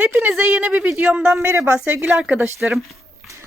Hepinize yeni bir videomdan merhaba sevgili arkadaşlarım.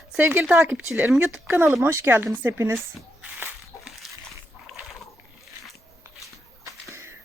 Sevgili takipçilerim YouTube kanalıma hoş geldiniz hepiniz.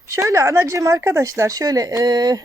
Şöyle anacığım arkadaşlar şöyle e,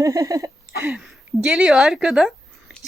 geliyor arkada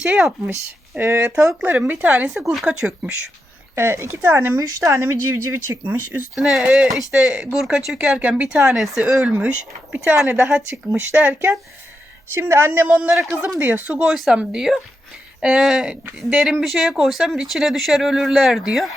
şey yapmış. E, tavukların bir tanesi gurka çökmüş. E, iki tane mi üç tane mi civcivi çıkmış. Üstüne e, işte gurka çökerken bir tanesi ölmüş. Bir tane daha çıkmış derken Şimdi annem onlara kızım diyor su koysam diyor. E, derin bir şeye koysam içine düşer ölürler diyor.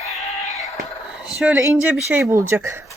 Şöyle ince bir şey bulacak.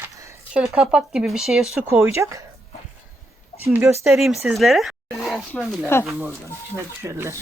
Şöyle kapak gibi bir şeye su koyacak. Şimdi göstereyim sizlere. Açmam lazım oradan. İçine düşerler.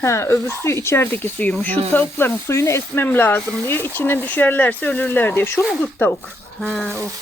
Ha, öbür suyu içerideki suyumuş. Şu tavukların suyunu esmem lazım diyor. İçine düşerlerse ölürler diyor. Şu mu kurt tavuk? Ha,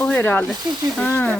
o O herhalde. Ha.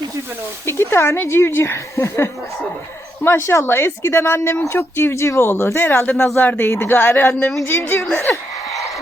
Ben olsun. İki tane civciv. Maşallah eskiden annemin çok civcivi olurdu. Herhalde nazar değdi gari annemin civcivleri.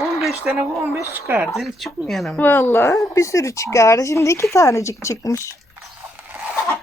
15 tane bu 15 çıkardı. Çıkmıyor ama. Vallahi bir sürü çıkardı. Şimdi iki tanecik çıkmış.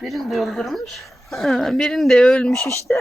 Birini de öldürmüş. Ha, birinde ölmüş işte.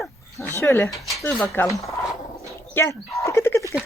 Şöyle dur bakalım. Gel. Tıkı tıkı tıkı.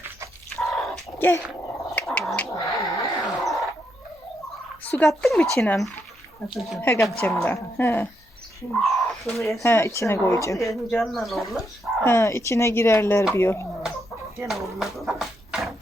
Gel. Su kattın mı içine? Atacağım. He katacağım da. He. Şimdi şunu. He, içine koyacağım. Canla olur. Ha, içine girerler diyor. Gene olmadı.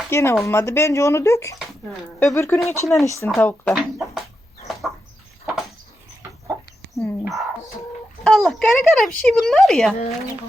Gene olmadı. Bence onu dök. Ha. Öbürkünün içinden içsin tavukta. Hmm. Allah kara kara bir şey bunlar ya.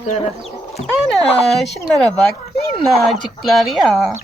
Kara. Ana şunlara bak. Minnacıklar ya.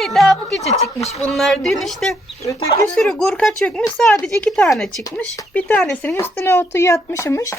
Hey, daha bu gece çıkmış bunlar. Dün işte bir sürü gurka çökmüş. Sadece iki tane çıkmış. Bir tanesinin üstüne otu yatmışmış.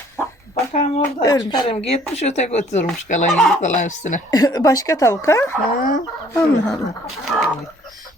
Bakalım orada Ölmüş. çıkarım. Gitmiş ötek oturmuş kalan yumurtaların üstüne. Başka tavuk ha? Ha. Allah Allah.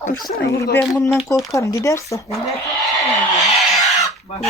Dursana iyi, ben bundan korkarım. Giderse Bak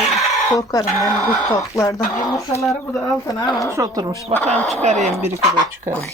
korkarım ben bu tavuklardan. yumurtaları bu da altına almış oturmuş. Bakalım çıkarayım bir iki de çıkarım.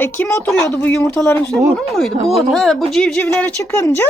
E kim oturuyordu bu yumurtaların üstünde? Bu. Bunun muydu? Bu, bunun. ha, bu civcivleri çıkınca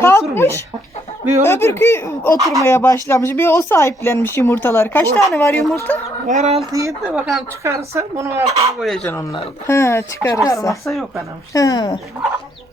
kalkmış. Bir öbür Öbürkü oturmaya başlamış. Bir o sahiplenmiş yumurtaları. Kaç tane var yumurta? Var altı yedi de bakalım çıkarsa bunun altına koyacaksın onları da. Ha çıkarırsa. Çıkarmazsa yok anam. Ha.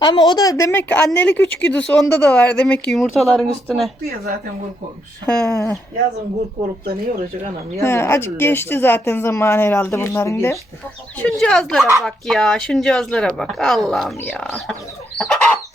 Ama o da demek ki annelik içgüdüsü onda da var demek ki yumurtaların üstüne. diye zaten gurk olmuş. Ha. Yazın gurk olup da ne olacak anam? Yazın acık ölürler geçti zaten zaman herhalde zaten. bunların da. Geçti, geçti. Şun cihazlara bak ya. Şun cihazlara bak. Allah'ım ya.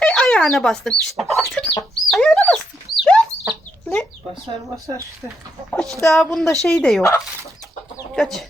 Hey, ayağına bastım. Şşt, ayağına bastım. Ya. Ne? Basar basar işte. Hiç daha bunda şey de yok. Kaç.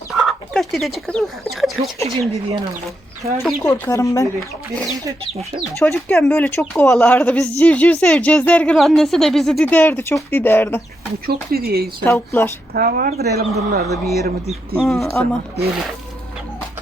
Kaç dedeci kız. Kaç kaç kaç. Çok çigindi diyenim bu. Çok korkarım ben. Biri, biri iyice çıkmış değil mi? Çocukken böyle çok kovalardı. Biz civciv seveceğiz derken annesi de bizi diderdi. Çok diderdi. Bu çok diye insan. Tavuklar. Ta vardır elim durlarda bir yerimi diktiği. Hı, ilk ama-. Yeri.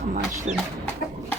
Ama işte.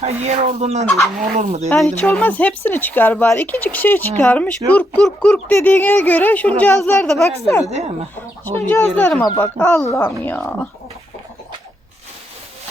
Ha yer olduğundan dedim olur mu dedim. Ha, hiç olmaz hepsini çıkar bari. İkicik şey çıkarmış. yok. Kurk kurk kurk dediğine göre şun cihazlar da baksana. Değil mi? Şun Oraya cihazlarıma bak. Allah'ım ya.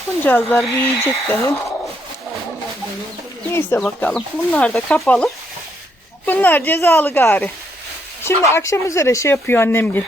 Şun cihazlar büyüyecek de. Neyse bakalım. Bunlar da kapalı. Bunlar cezalı gari. Şimdi akşam üzere şey yapıyor annem gibi.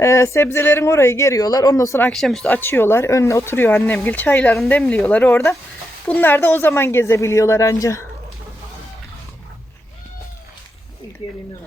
Ee, sebzelerin orayı geriyorlar. Ondan sonra akşamüstü açıyorlar. Önüne oturuyor annem gibi. Çaylarını demliyorlar orada. Bunlar da o zaman gezebiliyorlar anca. Gelini var.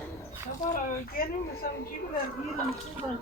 Sabah gelin mi sen cibiler yiyelim şuradan.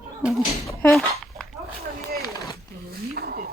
Heh. Bakma niye yiyorsun? Niye de?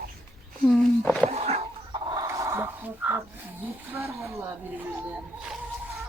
Hmm. Bak bak bak. Zıplar vallahi birbirinden.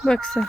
Bak sen.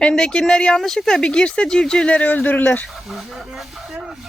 Endekinler yanlışlıkla bir girse civcivleri öldürürler.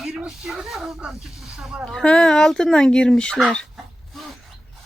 Girmiş cibine oradan çıkmış sabah. Ha altından girmişler.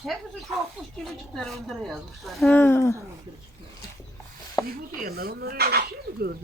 Hepsi çokmuş cibicikler öldüre yazmışlar. Ha. Bu diyorlar. Onlar öyle bir şey mi gördü?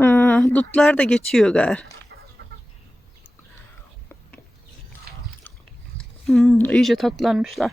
Aa, dutlar da geçiyor gar. Hmm, iyice tatlanmışlar.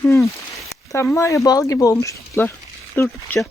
Hmm. Tam var ya bal gibi olmuş dutlar. Durdukça.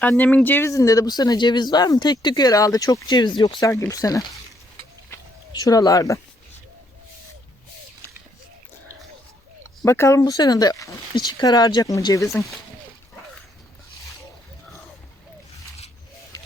Annemin cevizinde de bu sene ceviz var mı? Tek tük herhalde. Çok ceviz yok sanki bu sene. Şuralarda. Bakalım bu sene de içi kararacak mı cevizin?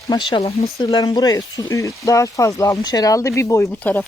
Maşallah mısırların buraya su daha fazla almış herhalde bir boy bu taraf.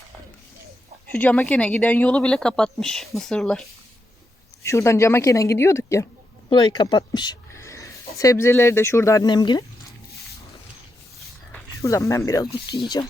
Şu Camakene giden yolu bile kapatmış mısırlar. Şuradan Camakene gidiyorduk ya. Burayı kapatmış. Sebzeleri de şurada annem gibi. Şuradan ben biraz dut yiyeceğim.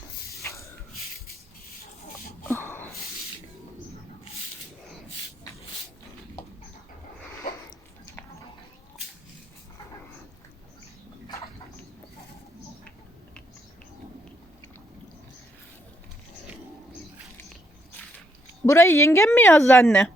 Burayı yengem mi yazdı anne?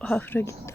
Ahra gitti.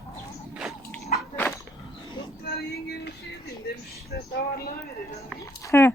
Doktor yengenin şey değil demiş işte davarlığa vereceğim. He.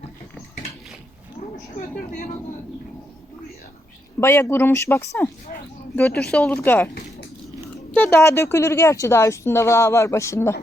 Durmuş götür diye duruyor işte. Baya kurumuş baksana. Götürse olur gal. Da daha dökülür gerçi daha üstünde daha var başında.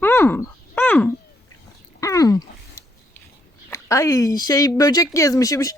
Hmm. Hmm. Hmm. Ay şey böcek gezmişmiş.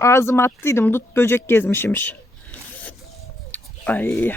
Ağzıma attıydım dut böcek gezmişmiş. Ay.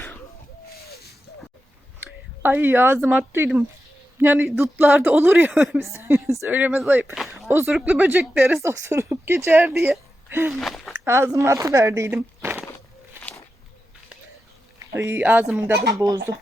Ay ağzıma attıydım. Yani dutlarda olur ya söylemez ayıp. Osuruklu böcek deriz osurup geçer diye. Ağzıma atıverdiydim. Ay ağzımın tadını bozdu.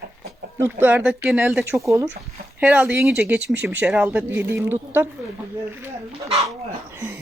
Dutlarda genelde çok olur. Herhalde yenice geçmişimiş herhalde yediğim duttan.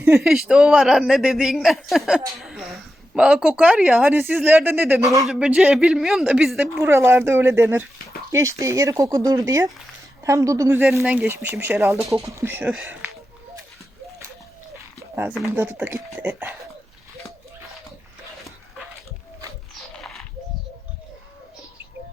işte o var anne dediğinde. Bal kokar ya hani sizlerde ne denir o böceğe bilmiyorum da bizde buralarda öyle denir. Geçtiği yeri kokudur diye. Tam dudun üzerinden geçmişmiş herhalde kokutmuş. Öf. Ağzımın tadı da gitti.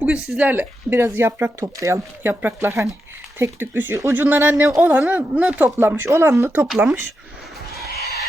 Bugün sizlerle biraz yaprak toplayalım. Yapraklar hani tek tük ucundan annem olanını toplamış. Olanını toplamış.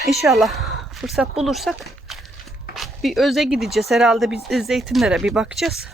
İnşallah fırsat bulursak bir öze gideceğiz. Herhalde biz zeytinlere bir bakacağız.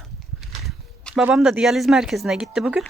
Babam da diyaliz merkezine gitti bugün.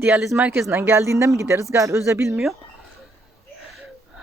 Diyaliz merkezinden geldiğinde mi gideriz? Gar öze bilmiyor.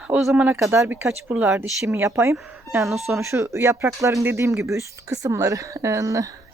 O zamana kadar birkaç buralarda işimi yapayım. Yani sonra şu yaprakların dediğim gibi üst kısımları e,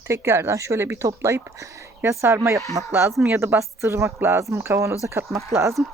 tekrardan şöyle bir toplayıp ya sarma yapmak lazım ya da bastırmak lazım. Kavanoza katmak lazım.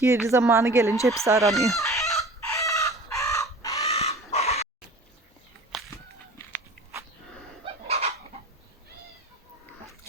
Yeri zamanı gelince hepsi aranıyor.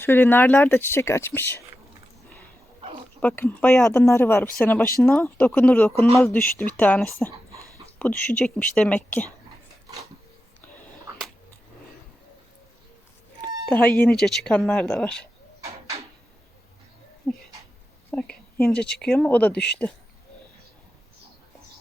Şöyle narlar da çiçek açmış. Bakın bayağı da narı var bu sene başında dokunur dokunmaz düştü bir tanesi. Bu düşecekmiş demek ki. Daha yenice çıkanlar da var. Bak yenice çıkıyor mu o da düştü.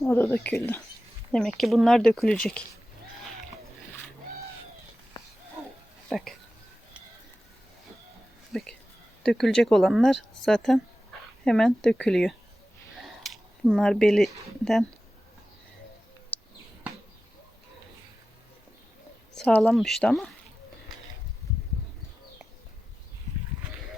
O da döküldü. Demek ki bunlar dökülecek. Bak. Bak. Dökülecek olanlar zaten hemen dökülüyor. Bunlar beliden sağlammıştı ama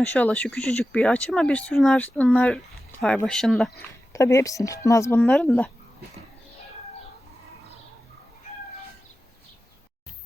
Maşallah şu küçücük bir ağaç ama bir sürü nar, nar var başında. Tabii hepsini tutmaz bunların da.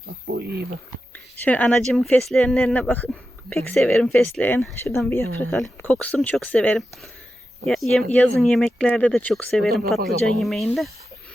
Bak bu iyi bak. Şöyle anacığımın fesleğenlerine bakın. Pek severim fesleğeni. Şuradan bir yaprak alayım. Kokusunu çok severim. Ya- yem- yazın yemeklerde de çok severim patlıcan yemeğinde.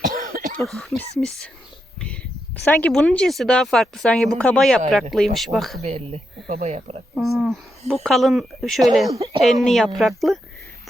oh mis mis. Sanki bunun cinsi daha farklı. Sanki bu kaba yapraklıymış bak. orası belli. Bu kaba yaprak. Hmm, bu kalın şöyle enli yapraklı.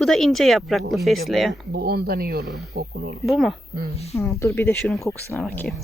Bu da ince yapraklı Bu ince, fesleğen. Bu, bu ondan iyi olur. Bu kokulu olur. Bu mu? Hı. Hmm, dur bir de şunun kokusuna bakayım.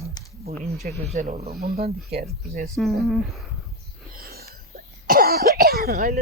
Bu ince güzel olur. Bundan dikerdik biz eskiden. Hmm.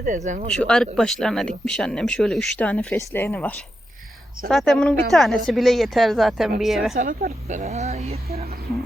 De sen Şu arık başlarına dikmiş annem. Şöyle üç tane fesleğeni var. Zaten bunun bir tanesi bile yeter zaten Baksana bir eve. Salatalıklara ha yeter ama.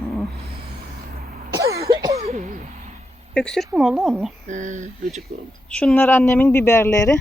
Öksürük mü oldu anne? Hı, gıcık oldu. Şunlar annemin biberleri.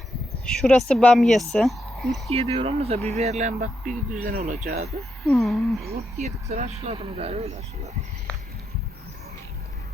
Şurası bamyası. Yurt yediyoruz da biberlen bak bir düzen olacaktı. Hmm. Yurt yedik sıra aşıladım galiba öyle aşıladım.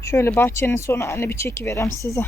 Şöyle bahçenin sonu anne bir çekiverem size.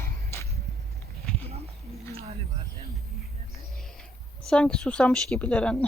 Sanki susamış gibiler anne.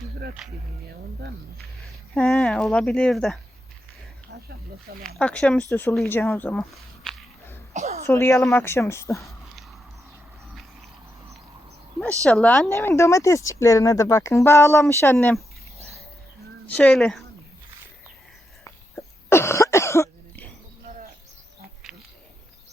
Hidrat yedim ya ondan mı? He olabilir de. Akşamüstü sulayacağım o zaman. Sulayalım akşamüstü. Maşallah annemin domatesçiklerine de bakın. Bağlamış annem. Şöyle.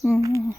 Hmm.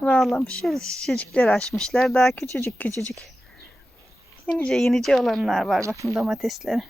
Bağlamış. Şöyle çiçekler açmışlar. Daha küçücük küçücük. Yenice yenice olanlar var. Bakın domatesleri.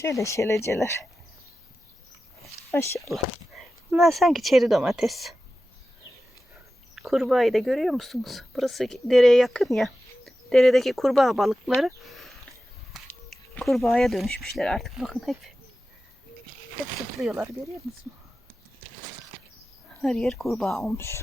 Şöyle şeleceler. Maşallah. Bunlar sanki çeri domates. Kurbağayı da görüyor musunuz? Burası dereye yakın ya. Deredeki kurbağa balıkları kurbağaya dönüşmüşler artık. Bakın hep hep zıplıyorlar görüyor musun? Her yer kurbağa olmuş.